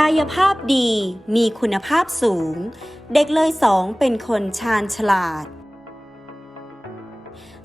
กายภาพดีมีคุณภาพสูง เด็กเลยสองเป็นคนชาญฉลาด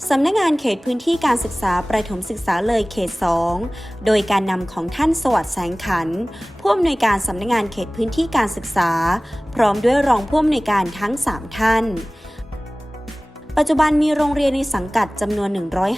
สำนักงานเขตพื้นที่การศึกษาประถมศึกษาเลยเขต 2 โดยการนำของท่านสวัสดิ์แสงขัน ผู้อำนวยการสำนักงานเขตพื้นที่การศึกษา พร้อมด้วยรองผู้อำนวยการทั้ง 3 ท่าน ปัจจุบันมีโรงเรียนในสังกัดจำนวน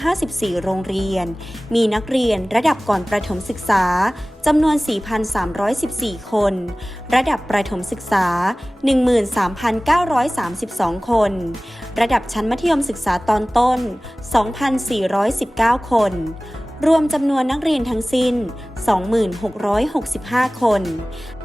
154 โรงเรียน มีนักเรียนระดับก่อนประถมศึกษาจำนวน 4,314 คน ระดับประถมศึกษา 13,932 คน ระดับชั้นมัธยมศึกษาตอนต้น 2,419 คน รวมจำนวนนักเรียนทั้งสิ้น 2665 คน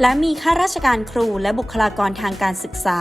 และมีข้าราชการครูและบุคลากรทางการศึกษา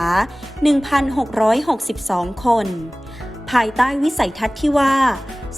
1,662 คน ภายใต้วิสัยทัศน์ที่ว่า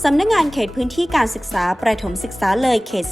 สำนักงานเขตพื้นที่การศึกษาประถมศึกษาเลยเขต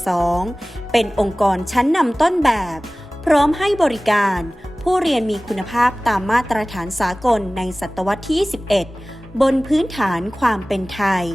2 เป็นองค์กรชั้นนำต้นแบบ พร้อมให้บริการ ผู้เรียนมีคุณภาพตามมาตรฐานสากลในศตวรรษที่ 21 บนพื้นฐานความเป็นไทย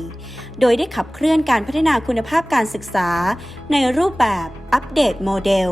โดยได้ขับเคลื่อนการพัฒนาคุณภาพการศึกษา ในรูปแบบอัปเดตโมเดล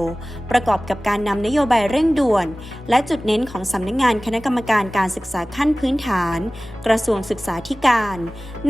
ประกอบกับการนำนโยบายเร่งด่วน และจุดเน้นของสำนักงานคณะกรรมการการศึกษาขั้นพื้นฐาน กระทรวงศึกษาธิการ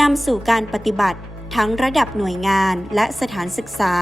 นำสู่การปฏิบัติทั้งระดับหน่วยงานและสถานศึกษา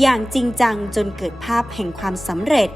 อย่างจริงจังจนเกิดภาพแห่งความสำเร็จ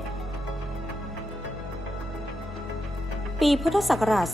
ปีพุทธศักราช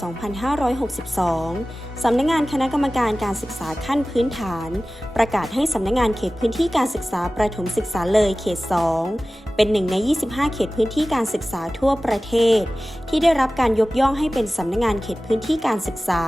2562 สำนักงานคณะกรรมการการศึกษาขั้นพื้นฐาน ประกาศให้สำนักงานเขตพื้นที่การศึกษาประถมศึกษาเลยเขต 2 เป็นหนึ่งใน 25 เขตพื้นที่การศึกษาทั่วประเทศ ที่ได้รับการยกย่องให้เป็นสำนักงานเขตพื้นที่การศึกษา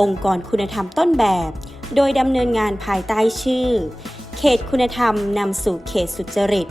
องค์กรคุณธรรมต้นแบบ โดยดำเนินงานภายใต้ชื่อ เขตคุณธรรมนำสู่เขตสุจริต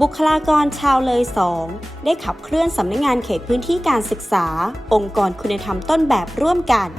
บุคลากรชาวเลย2ได้ขับเคลื่อนสำนักงานเขตพื้นที่การศึกษา องค์กรคุณธรรมต้นแบบร่วมกัน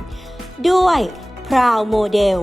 ด้วยพราวโมเดล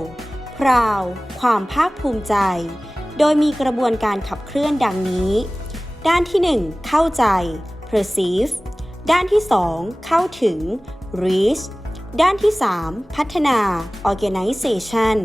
พราว ความภาคภูมิใจ โดยมีกระบวนการขับเคลื่อนดังนี้ ด้านที่ 1 เข้าใจ perceive ด้านที่ 2 เข้าถึง reach ด้านที่ 3 พัฒนา organization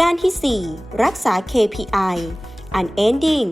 ด้านที่ 4 รักษา KPI unending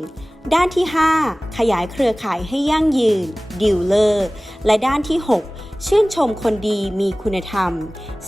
ด้านที่ 5 ขยายเครือข่ายให้ยั่งยืน Dealer และด้านที่ 6 ชื่นชมคนดีมีคุณธรรม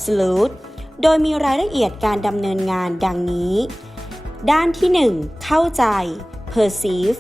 Sleuth โดยมีรายละเอียดการดำเนินงานดังนี้ ด้านที่ 1 เข้าใจ Perceive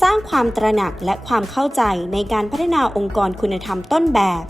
สร้างความตระหนักและความเข้าใจในการพัฒนาองค์กรคุณธรรมต้นแบบ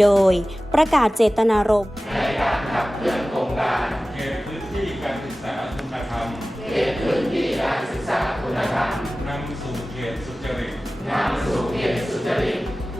โดยประกาศเจตนารมณ์ในการขับเคลื่อนโครงการเขตพื้นที่การศึกษาคุณธรรม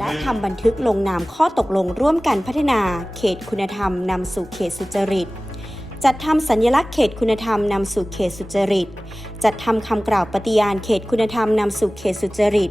และทำบันทึกลงนามข้อตกลงร่วมกันพัฒนา เขตคุณธรรมนำสู่เขตสุจริต จัดทำสัญลักษณ์เขตคุณธรรมนำสู่เขตสุจริต จัดทำคำกล่าวปฏิญาณเขตคุณธรรมนำสู่เขตสุจริต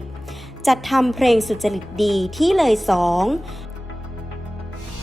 จัดทำเพลงสุจริตดีที่เลยสอง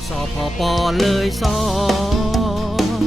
สพปเลยสอง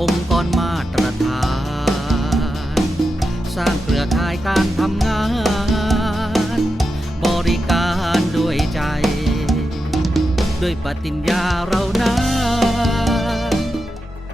องค์กรมาตรฐาน สร้างเครือข่ายการทำงาน ด้วยปฏิญญาเรานั้น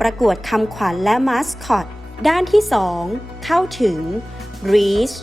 ประกวดคำขวัญและมาสคอต ด้านที่ 2 เข้าถึง reach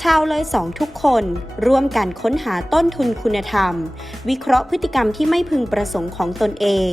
ชาวเลยสองทุกคนร่วมกันค้นหาต้นทุนคุณธรรม วิเคราะห์พฤติกรรมที่ไม่พึงประสงค์ของตนเอง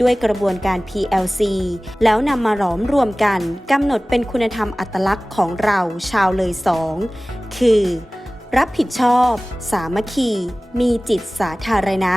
ด้วยกระบวนการ PLC แล้วนำมาหลอมรวมกันกำหนดเป็นคุณธรรมอัตลักษณ์ของเราชาวเลยสองคือ รับผิดชอบ สามัคคี มีจิตสาธารณะ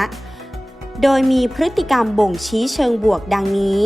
โดยมีพฤติกรรมบ่งชี้เชิงบวกดังนี้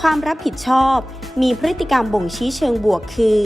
ความรับผิดชอบ มีพฤติกรรมบ่งชี้เชิงบวกคือ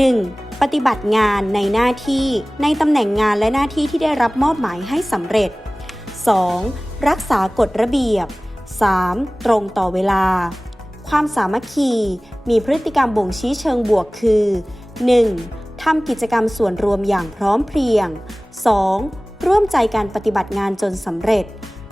1. ปฏิบัติงานในหน้าที่ในตำแหน่งงานและหน้าที่ที่ได้รับมอบหมายให้สำเร็จ 2. รักษากฎระเบียบ 3. ตรงต่อเวลา ความสามัคคี มีพฤติกรรมบ่งชี้เชิงบวกคือ 1. ทำกิจกรรมส่วนรวมอย่างพร้อมเพรียง 2. ร่วมใจการปฏิบัติงานจนสำเร็จ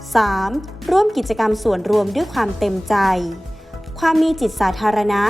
3. ร่วมกิจกรรมส่วนรวมด้วยความเต็มใจ ความมีจิตสาธารณะ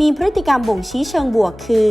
มีพฤติกรรมบ่งชี้เชิงบวกคือ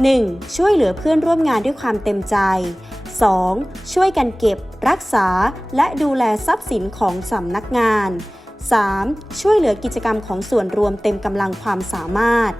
1. ช่วยเหลือเพื่อนร่วมงานด้วยความเต็มใจ 2. ช่วยกันเก็บ รักษา และดูแลทรัพย์สินของสำนักงาน 3. ช่วยเหลือกิจกรรมของส่วนรวมเต็มกำลังความสามารถ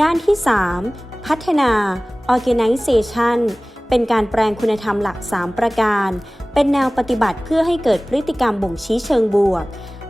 ด้านที่ 3 พัฒนา organization เป็นการแปลงคุณธรรมหลัก 3 ประการ เป็นแนวปฏิบัติเพื่อให้เกิดพฤติกรรมบ่งชี้เชิงบวก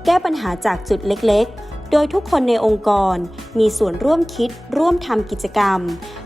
แก้ปัญหาจากจุดเล็กๆ โดยทุกคนในองค์กรมีส่วนร่วมคิดร่วมทำกิจกรรม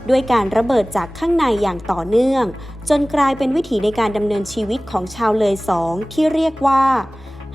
ด้วยการระเบิดจากข้างในอย่างต่อเนื่อง จนกลายเป็นวิถีในการดำเนินชีวิตของชาวเลยสองที่เรียกว่า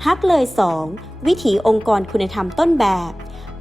ฮักเลยสองวิถีองค์กรคุณธรรมต้นแบบ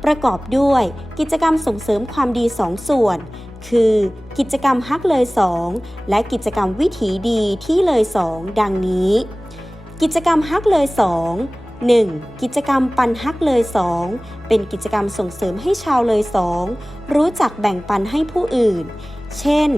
ประกอบด้วยกิจกรรมส่งเสริมความดีสองส่วน คือ กิจกรรมฮักเลยสองและกิจกรรมวิถีดีที่เลยสองดังนี้ กิจกรรมฮักเลยสอง 1. กิจกรรมปันฮักเลยสองเป็นกิจกรรมส่งเสริมให้ชาวเลยสองรู้จักแบ่งปันให้ผู้อื่น เช่น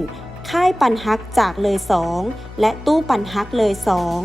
ค่ายปันฮักจากเลยสองและตู้ปันฮักเลยสอง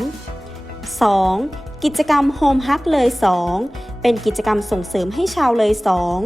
2. กิจกรรมโฮมฮักเลยสองเป็นกิจกรรมส่งเสริมให้ชาวเลยสอง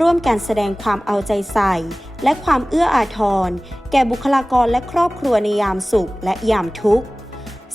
ร่วมกันแสดงความเอาใจใส่ และความเอื้ออาทร แก่บุคลากรและครอบครัวในยามสุขและยามทุกข์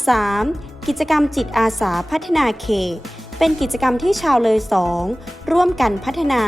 3. กิจกรรมจิตอาสาพัฒนาเขต เป็นกิจกรรมที่ชาวเลยสองร่วมกันพัฒนา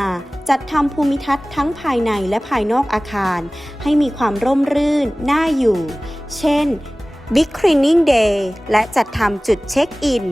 จัดทำภูมิทัศน์ทั้งภายในและภายนอกอาคาร ให้มีความร่มรื่น น่าอยู่ เช่น Big Cleaning Day และจัดทำจุดเช็คอิน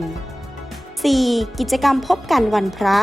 4. กิจกรรมพบกันวันพระ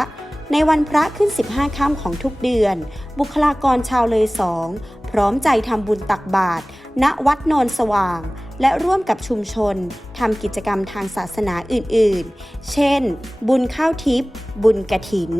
ในวันพระขึ้น 15 ค่ำของทุกเดือน บุคลากรชาวเลยสอง พร้อมใจทำบุญตักบาตรณวัดโนนสว่าง และร่วมกับชุมชนทำกิจกรรมทางศาสนาอื่นๆ เช่น บุญข้าวทิพย์บุญกระถิน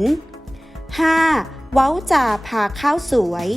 5. เว้าจาพาข้าวสวย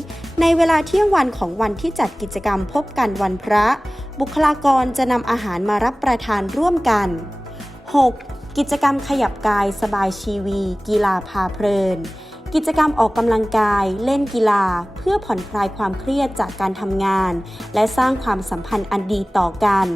ในเวลาเที่ยงวันของวันที่จัดกิจกรรมพบกันวันพระ บุคลากรจะนำอาหารมารับประทานร่วมกัน 6. กิจกรรมขยับกายสบายชีวี กีฬาพาเพลิน กิจกรรมออกกำลังกาย เล่นกีฬา เพื่อผ่อนคลายความเครียดจากการทำงาน และสร้างความสัมพันธ์อันดีต่อกัน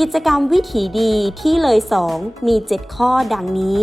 กิจกรรมวิถีดีที่เลย 2 มี 7 ข้อดังนี้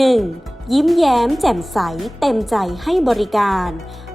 1. ยิ้มแย้มแจ่มใสเต็มใจให้บริการ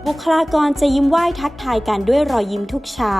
บุคลากรจะยิ้มไหว้ทักทายกันด้วยรอยยิ้มทุกเช้า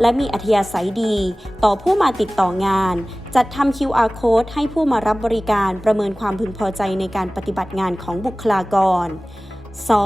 และมีอัธยาศัยดี ต่อผู้มาติดต่องาน จัดทำ QR code ให้ผู้มารับบริการประเมินความพึงพอใจในการปฏิบัติงานของบุคลากร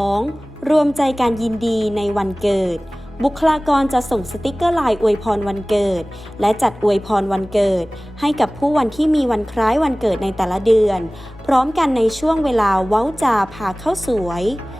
2. รวมใจการยินดีในวันเกิด บุคลากรจะส่งสติกเกอร์ไลน์อวยพรวันเกิด และจัดอวยพรวันเกิด ให้กับผู้วันที่มีวันคล้ายวันเกิดในแต่ละเดือน พร้อมกันในช่วงเวลาเว้าจาพาเข้าสวย 3.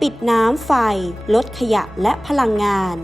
ปิดน้ำไฟ ลดขยะและพลังงาน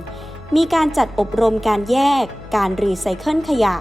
มีการจัดอบรมการแยก การรีไซเคิลขยะ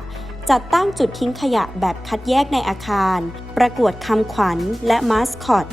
จัดตั้งจุดทิ้งขยะแบบคัดแยกในอาคาร ประกวดคำขวัญและมาสคอต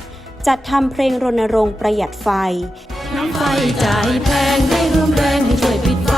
จัดทำเพลงรณรงค์ประหยัดไฟ น้ำไฟจ่ายแพงให้ร่วมแรงให้ช่วยปิดไฟ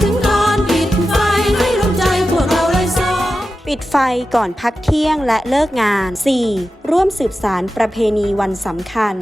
ถึงตอนปิดไฟให้ร่วมใจพวกเราเลยสองปิดไฟก่อนพักเที่ยงและเลิกงาน 4. ร่วมสืบสารประเพณีวันสำคัญ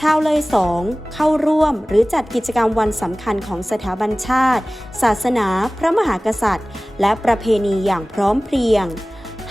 ชาวเลย2เข้าร่วมหรือจัดกิจกรรมวันสำคัญของสถาบันชาติ ศาสนา พระมหากษัตริย์ และประเพณีอย่างพร้อมเพรียง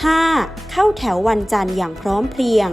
5. เข้าแถววันจันทร์อย่างพร้อมเพรียง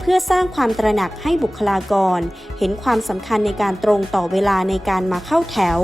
เพื่อสร้างความตระหนักให้บุคลากร เห็นความสำคัญในการตรงต่อเวลาในการมาเข้าแถว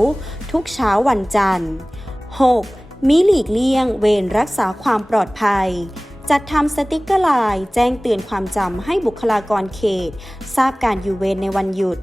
ทุกเช้าวันจันทร์ 6. มิหลีกเลี่ยงเวรรักษาความปลอดภัย จัดทำสติกเกอร์ไลน์แจ้งเตือนความจำให้บุคลากรเขต ทราบการอยู่เวรในวันหยุด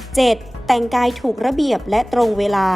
7. แต่งกายถูกระเบียบและตรงเวลา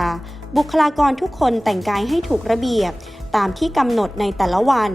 บุคลากรทุกคนแต่งกายให้ถูกระเบียบ ตามที่กำหนดในแต่ละวัน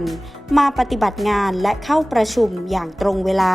มาปฏิบัติงานและเข้าประชุมอย่างตรงเวลา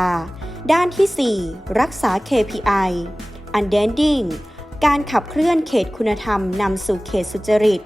ด้านที่ 4 รักษา KPI Unending การขับเคลื่อนเขตคุณธรรมนำสู่เขตสุจริต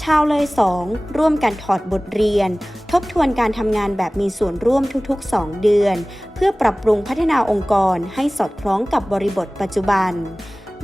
ชาวเลย2ร่วมกันถอดบทเรียน ทบทวนการทำงานแบบมีส่วนร่วมทุกๆ 2 เดือน เพื่อปรับปรุงพัฒนาองค์กรให้สอดคล้องกับบริบทปัจจุบัน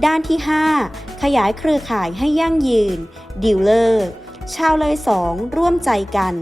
ด้านที่ 5 ขยายเครือข่ายให้ยั่งยืนดีลเลอร์ชาวเลย2ร่วมใจกัน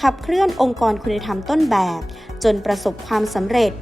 ขับเคลื่อนองค์กรคุณธรรมต้นแบบ จนประสบความสำเร็จ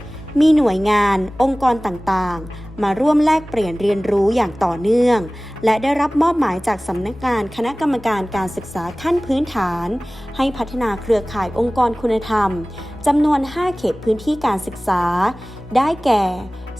มีหน่วยงานองค์กรต่างๆ มาร่วมแลกเปลี่ยนเรียนรู้อย่างต่อเนื่อง และได้รับมอบหมายจากสำนักงานคณะกรรมการการศึกษาขั้นพื้นฐาน ให้พัฒนาเครือข่ายองค์กรคุณธรรมจำนวน 5 เขตพื้นที่การศึกษา ได้แก่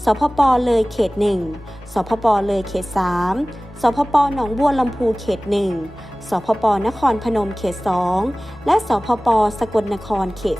สพปเลยเขต 1 สพปเลยเขต 3 สพปหนองบัวลำพูเขต 1 สพปนครพนมเขต 2 และสพปสกลนครเขต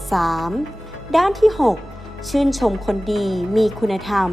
3 ด้านที่ 6 ชื่นชมคนดีมีคุณธรรม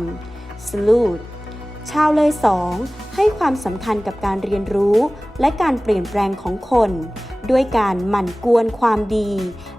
salute ชาวเลยสองให้ความสำคัญกับการเรียนรู้ และการเปลี่ยนแปลงของคน ด้วยการหมั่นกวนความดี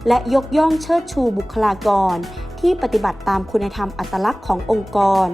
และยกย่องเชิดชูบุคลากร ที่ปฏิบัติตามคุณธรรมอัตลักษณ์ขององค์กร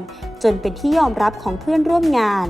จนเป็นที่ยอมรับของเพื่อนร่วมงาน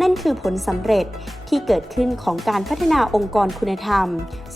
นั่นคือผลสำเร็จที่เกิดขึ้นของการพัฒนาองค์กรคุณธรรม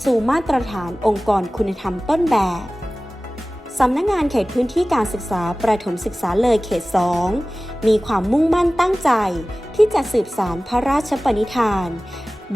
สู่มาตรฐานองค์กรคุณธรรมต้นแบบ สำนักงานเขตพื้นที่การศึกษาประถมศึกษาเลยเขต 2 มีความมุ่งมั่นตั้งใจ ที่จะสืบสารพระราชปณิธาน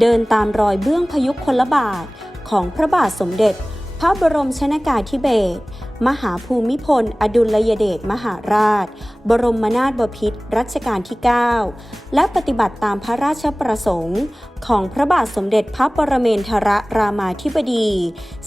เดินตามรอยเบื้องพยุคลบาท ของพระบาทสมเด็จ พระบรมชนากาธิเบศร มหาภูมิพล อดุลยเดชมหาราช บรมนาถบพิตรรัชกาลที่ 9 และปฏิบัติตามพระราชประสงค์ ของพระบาทสมเด็จพระปรเมนทรรามาธิบดี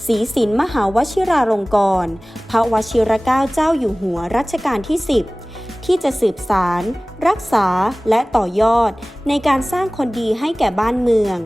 ศรีสินมหาวชิราลงกรณ์พระวชิรเกล้าเจ้าอยู่หัวรัชกาลที่ 10 ที่จะสืบสาร รักษาและต่อยอด ในการสร้างคนดีให้แก่บ้านเมือง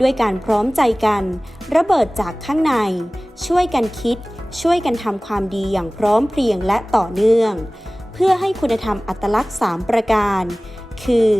ด้วยการพร้อมใจกัน ระเบิดจากข้างใน ช่วยกันคิด ช่วยกันทำความดีอย่างพร้อมเพรียงและต่อเนื่อง เพื่อให้คุณธรรมอัตลักษณ์ 3 ประการ คือ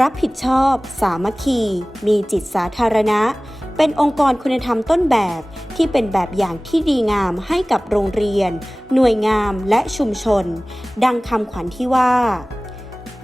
รับผิดชอบ สามัคคี มีจิตสาธารณะ เป็นองค์กรคุณธรรมต้นแบบที่เป็นแบบอย่างที่ดีงามให้กับโรงเรียน หน่วยงามและชุมชน ดังคำขวัญที่ว่า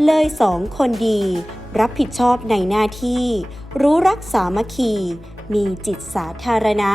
เลยสองคนดี รับผิดชอบในหน้าที่ รู้รักสามัคคี มีจิตสาธารณะ